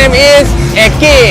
name is เอกกี้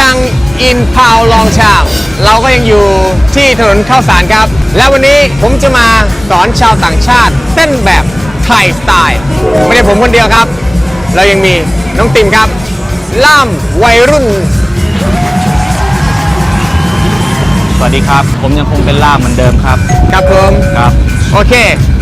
ยังอินพาวลองชามเราก็ยังอยู่ที่ถนนข้าวสารครับ และวันนี้ผมจะมาสอนชาวต่างชาติเต้นแบบไทยสไตล์ไม่ได้ผมคนเดียวครับ เรายังมีน้องติมครับ ล่ามวัยรุ่น สวัสดีครับ ผมยังคงเป็นล่ามเหมือนเดิมครับ ครับผม ครับ โอเค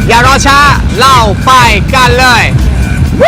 อย่ารอช้าเล่าไปกันเลยแ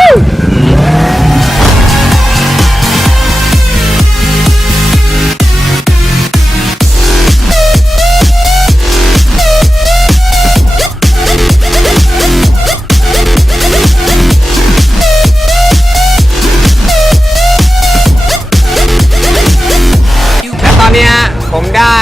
ผมได้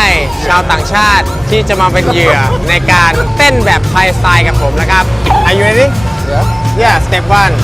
ชาวต่างชาติที่จะมาเป็นเหยื่อ ในการเต้นแบบไทยสไตล์กับผมนะครับ Are you ready? Yeah. Yeah. Step one.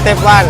Step one.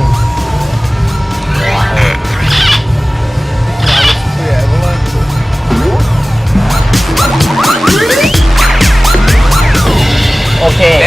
Okay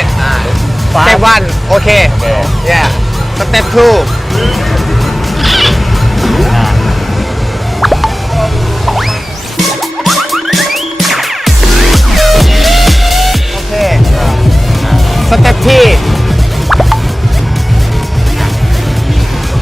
Step one. Okay. Yeah. Step two. Step ที่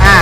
อ่า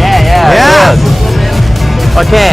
yeah yeah Yeah. good. Okay.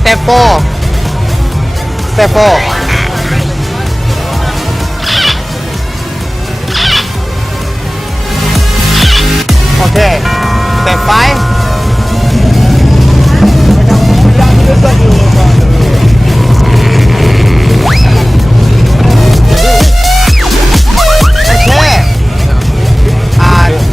Step four. Step four. Okay. Step five.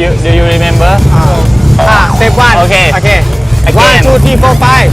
You do you remember อ่า step one Okay. okay Again. one two three four five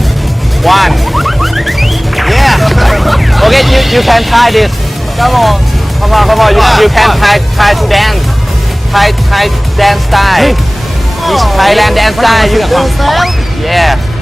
one yeah okay you you can try this. Come on. Come on come on. You, Ah, you can ah. try try to dance. Try try dance style. Thailand dance style. You yeah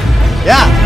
Yeah.